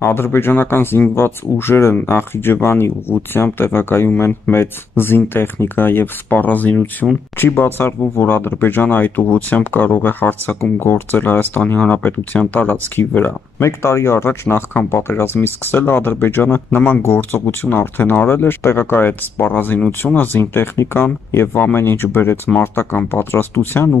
Ադրբեջանական զինված ուժերը Նախիջևանի ուղղությամբ տեղակայում են մեծ զինտեխնիկա և սպառազինություն, չի բացառվում, որ Ադրբեջանը այդ ուղղությամբ կարող է հարձակում գործել Հայաստանի Հանրապետության տարածքի վրա։ Մեկ տարի առաջ նախքան պատերազմի սկսելը Ադրբեջանը նման գործողություն արդեն արել էր, տեղակայեց սպառազինությունը, զինտեխնիկան և ամեն ինչ բերեց մարտական պատրաստության ու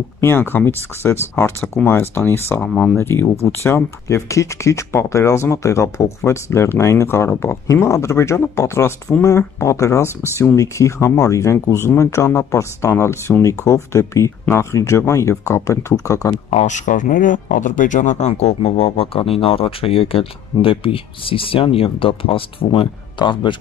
միանգամից սկսեց հարձակում Հայաստանի սահմանների ուղղությամբ և քիչ-քիչ պատերազմը տեղափոխվեց Լեռնային Ղարաբաղ։ Հիմա Ադրբեջանը պատրաստվում է պատերազմ Սյունիքի համար, իրենք ուզում են ճանապարհ ստանալ Սյունիքով դեպի Նախիջևան և կապեն թուրքական աշխարհները։ Ադրբեջանական կողմը բավականին առաջ է եկել դեպի Սիսիան և դա փաստվում է տարբեր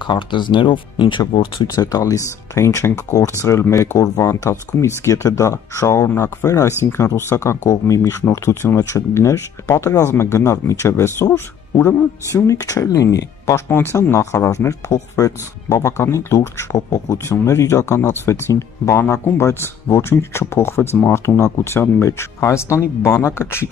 քարտեզներով, ինչը որ ցույց է տալիս, թե ինչ ենք կորցրել մեկ օրվա ընթացքում, իսկ եթե դա շարունակվեր, այսինքն ռուսական կողմի միջնորդությունը չլիներ, պատերազմը գնար մինչև այսօր, ուրեմն Սյունիք չէր լինի։ Պաշտպանության նախարարներ փոխվեց, բավականին լուրջ փոփոխություններ իրականացվեցին բանակում, բայց ոչինչ չփոխվեց մարտունակության մեջ։ Հայաստանի բանակը չի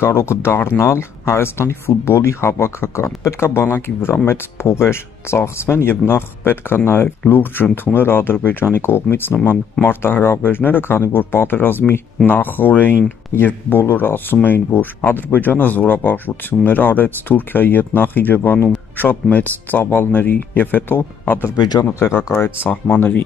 կարող դառնալ Հայաստանի ֆուտբոլի հավաքական։ Պետքա բանակի վրա մեծ փողեր ծախսվեն եւ նախ պետքա նաեւ լուրջ ընդունել Ադրբեջանի կողմից նման մարտահրավերները, քանի որ պատերազմի նախօրեին երբ բոլորը ասում էին, որ Ադրբեջանը զորապարժություններ արեց Թուրքիայի հետ Նախիջևանում շատ մեծ ծավալների եւ հետո Ադրբեջանը տեղակայեց սահմանների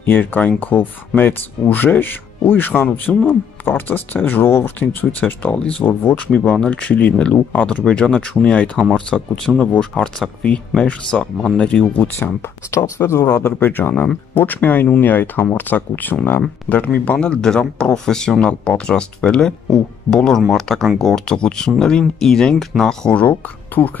երկայնքով մեծ ուժեր ու իշխանությունը կարծես թե ժողովրդին ցույց էր տալիս, որ ոչ մի բան էլ չի լինելու. Ադրբեջանը չունի այդ համարձակությունը, որ հարձակվի մեր սահմանների ուղությամբ։ Ստացվեց, որ Ադրբեջանը ոչ միայն ունի այդ համարձակությունը, դեռ մի բան էլ դրան պրոֆեսիոնալ պատրաստվել է ու բոլոր մարտական գործողություններին իրենք նախորոք թուրք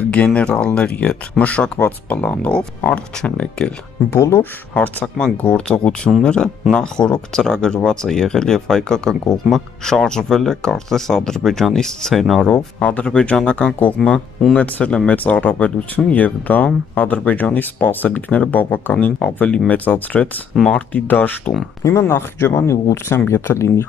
գեներալների հետ մշակված պլանով առաջ են եկել։ Բոլոր հարձակման գործողությունները նախորոք ծրագրված է եղել եւ հայկական կողմը շարժվել է կարծես Ադրբեջանի սցենարով։ Ադրբեջանական կողմը ունեցել է մեծ առավելություն եւ դա Ադրբեջանի սպասելիքները բավականին ավելի մեծացրեց մարտի դաշտում։ Հիմա Նախիջևանի ուղղությամբ եթե լինի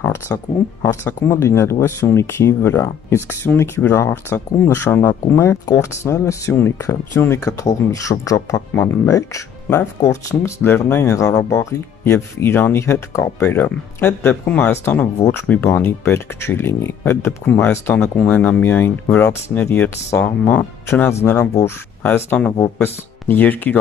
հարձակում, հարձակումը լինելու է Սյունիքի վրա։ Իսկ Սյունիքի վրա հարձակում նշանակում է կորցնել է Սյունիքը։ Սյունիքը թողնել շրջափակման մեջ, նաև կորցնում է Լեռնային Ղարաբաղի եւ Իրանի հետ կապերը։ Այդ դեպքում Հայաստանը ոչ մի բանի պետք չի լինի։ Այդ դեպքում Հայաստանը կունենա միայն վրացիների հետ սահման, չնայած նրան, որ Հայաստանը որպես երկիր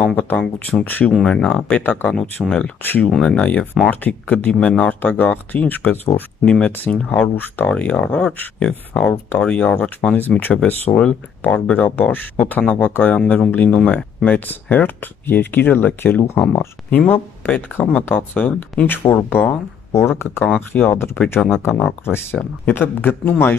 անվտանգություն չի ունենա, պետականություն էլ չի ունենա եւ մարդիկ կդիմեն արտագաղթի, ինչպես որ դիմեցին 100 տարի առաջ եւ 100 տարի առաջվանից միջև այսօր էլ պարբերաբար օթանավակայաններում լինում է մեծ հերթ երկիրը լքելու համար։ Հիմա պետքա մտածել ինչ որ բան, որը կկանխի ադրբեջանական ագրեսիան։ Եթե գտնում է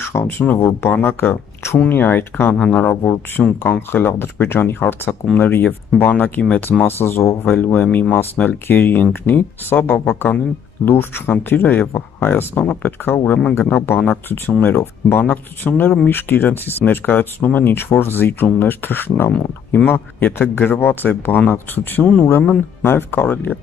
իշխանությունը, որ բանակը չունի այդքան հնարավորություն կանխել Ադրբեջանի հարձակումները եւ բանակի մեծ մասը զոհվելու է, մի մասն էլ գերի ընկնի, սա բավականին լուրջ խնդիր է եւ Հայաստանը պետքա ուրեմն գնա բանակցություններով։ Բանակցությունները միշտ իրենցից ներկայացնում են ինչ որ զիջումներ թշնամուն։ Հիմա եթե գրված է բանակցություն, ուրեմն նաեւ կարելի է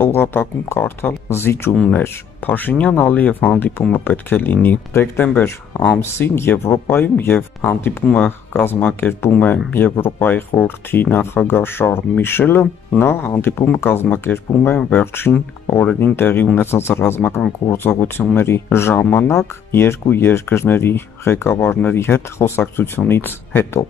տողատակում կարդալ զիջումներ Փաշինյան-Ալիև հանդիպումը պետք է լինի դեկտեմբեր ամսին Եվրոպայում եւ հանդիպումը կազմակերպում է Եվրոպայի խորհրդի նախագահ Շարլ Միշելը։ Նա հանդիպումը կազմակերպում է վերջին օրերին տեղի ունեցած ռազմական գործողությունների ժամանակ երկու երկրների ղեկավարների հետ խոսակցությունից հետո։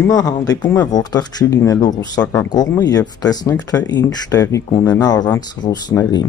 Հիմա հանդիպում է, որտեղ չի լինելու ռուսական կողմը եւ տեսնենք թե ինչ տեղի կունենա առանց ռուսների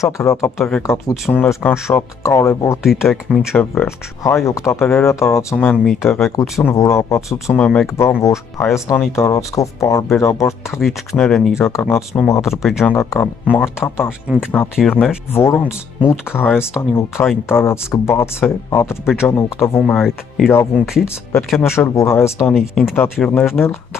շատ հրատապ տեղեկատվություններ կան, շատ կարևոր դիտեք մինչև վերջ։ Հայ օկտատերերը տարածում են մի տեղեկություն, որը ապացուցում է մեկ բան, որ Հայաստանի տարածքով պարբերաբար թռիչքներ են իրականացնում ադրբեջանական մարդատար ինքնաթիռներ, որոնց մուտքը Հայաստանի օթային տարածք բաց է, Ադրբեջանը օգտվում է այդ իրավունքից։ Պետք է նշել, որ Հայաստանի ինքնաթիռներն էլ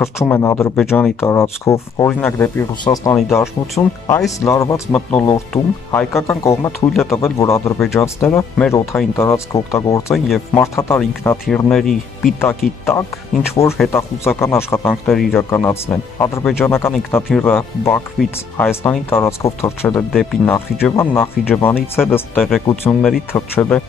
թռչում են Ադրբեջանի տարածքով, օրինակ դեպի Ռուսաստանի Դաշնություն, այս լարված մտնոլորտում հայկական կողմը թույլ է տվել, որ ադրբեջանցիները մեր օթային տարածքը օգտագործեն եւ մարդատար ինքնաթիռների պիտակի տակ ինչ որ հետախուզական աշխատանքներ իրականացնեն։ Ադրբեջանական ինքնաթիռը Բաքվից Հայաստանի տարածքով թռչել է դեպի Նախիջևան, Նախիջևանից էլ ըստ տեղեկությունների թռչել է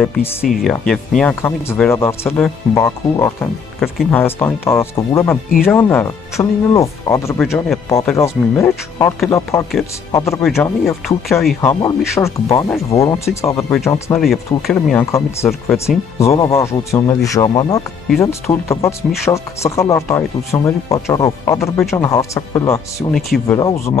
դեպի Սիրիա եւ միանգամից վերադարձել է Բաքու արդեն կրկին Հայաստանի տարածքով։ Ուրեմն Իրանը չլինելով Ադրբեջանի հետ պատերազմի մեջ, արգելափակեց Ադրբեջանի եւ Թուրքիայի համար մի շարք բաներ, որոնցից ադրբեջանցիները եւ թուրքերը միանգամից զրկվեցին զորավարժությունների ժամանակ իրենց թույլ տված մի շարք սխալ արտահայտությունների պատճառով։ Ադրբեջանը հարձակվել է Սյունիքի վրա, ուզում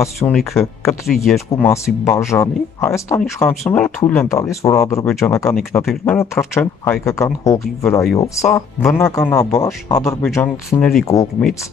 է Սյունիքը կտրի երկու մասի բաժանի, Հայաստանի իշխանությունները թույլ են տալիս, որ ադրբեջանական ինքնաթիռները թռչեն հայկական հողի վրայով։ Սա բնականաբար ադրբեջանցիների կողմից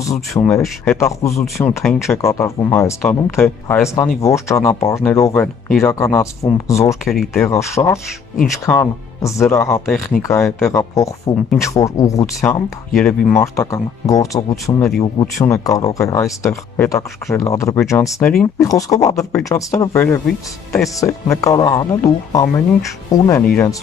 հետախուզություն էր, հետախուզություն թե ինչ է կատարվում Հայաստանում, թե Հայաստանի ոչ ճանապարհներով են իրականացվում զորքերի տեղաշարժ, ինչքան զրահատեխնիկա է տեղափոխվում ինչ որ ուղությամբ, երևի մարտական գործողությունների ուղությունը կարող է այստեղ հետաքրքրել ադրբեջանցիներին։ Մի խոսքով ադրբեջանցիները վերևից տեսել, նկարահանել ու ամեն ինչ ունեն իրենց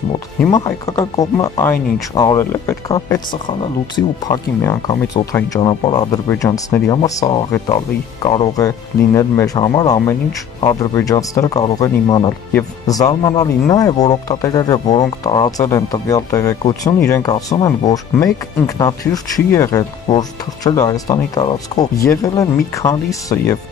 մոտ։ Հիմա հայկական կողմը այնինչ արել է, պետքա այդ սխալը լուծի ու փակի միանգամից օթային ճանապարհը ադրբեջանցիների համար, սա աղետալի կարող է լինել մեր համար, ամեն ինչ ադրբեջանցիները կարող են իմանալ։ Եվ զարմանալին նա է, որ օկտատերերը, որոնք տարածել են տվյալ տեղեկություն, իրենք ասում են, որ մեկ ինքնաթիռ չի եղել, որ թռչել է Հայաստանի տարածքով, եղել են մի քանիսը եւ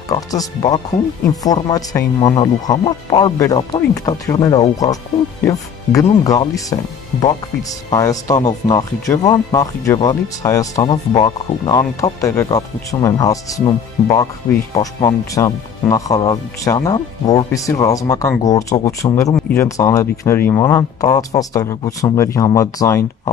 կարծես Բաքուն ինֆորմացիա իմանալու համար պարբերաբար ինքնաթիռներ ա ուղարկում եւ գնում գալիս են Բաքվից Հայաստանով Նախիջևան, Նախիջևանից Հայաստանով Բաքու։ Անընդհատ տեղեկատվություն են հասցնում Բաքվի պաշտպանության նախարարությանը, որպիսի ռազմական գործողություններում իրենց անելիքները իմանան։ Տարածված տեղեկությունների համաձայն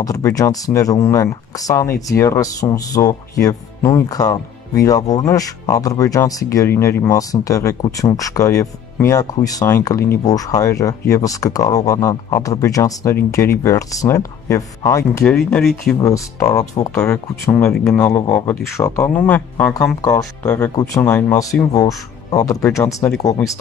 ադրբեջանցիները ունեն 20-ից 30 զոհ եւ նույնքան վիրավորներ ադրբեջանցի գերիների մասին տեղեկություն չկա եւ միակ հույսը այն կլինի, որ հայերը եւս կկարողանան ադրբեջանցիներին գերի վերցնել եւ հայ գերիների թիվը տարածվող տեղեկությունների գնալով ավելի շատանում է, անգամ կար տեղեկություն այն մասին, որ ադրբեջանցիների կողմից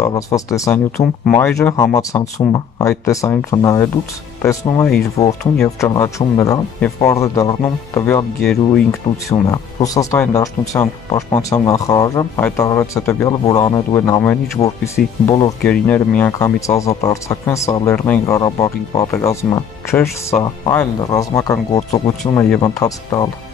տարածված տեսանյութում մայրը համացանցում այդ տեսանյութը նայելուց տեսնում է իր որդուն եւ ճանաչում նրան եւ բարձ է դառնում տվյալ գերուի ինքնությունը։ Ռուսաստանի Դաշնության պաշտպանության նախարարը հայտարարեց հետեւյալը, որ անելու են ամեն ինչ, որպիսի բոլոր գերիները միանգամից ազատ արձակվեն սա Լեռնային Ղարաբաղի պատերազմը չէր սա, այլ ռազմական գործողությունը եւ ընթացք տալ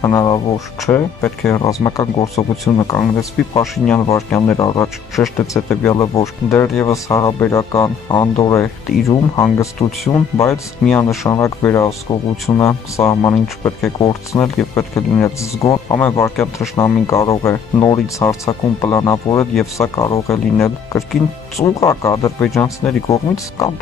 հնարավոր չէ, պետք է ռազմական գործողությունը կանգնեցվի Փաշինյան վարկյաններ առաջ շեշտեց հետեւյալը, որ դեռևս հարաբերական անդոր է տիրում հանգստություն, բայց միանշանակ վերահսկողությունը սահմանին չպետք է կորցնել եւ պետք է լինել զգոն։ Ամեն վարքյան թշնամին կարող է նորից հարցակում պլանավորել եւ սա կարող է լինել կրկին ծուղակ ադրբեջանցիների կողմից կան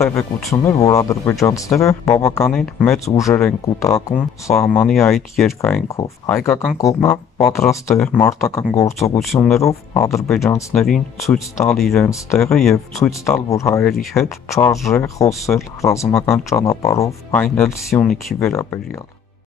տեղեկություններ, որ ադրբեջանցիները բավականին մեծ ուժեր են կուտակում սահմանի այդ երկայնքով։ Հայկական կողմը պատրաստ է մարտական գործողություններով ադրբեջանցիներին ցույց տալ իրենց տեղը եւ ցույց տալ, որ հայերի հետ չարժե խոսել ռազմական ճանապարհով, այն էլ Սյունիքի վերաբերյալ։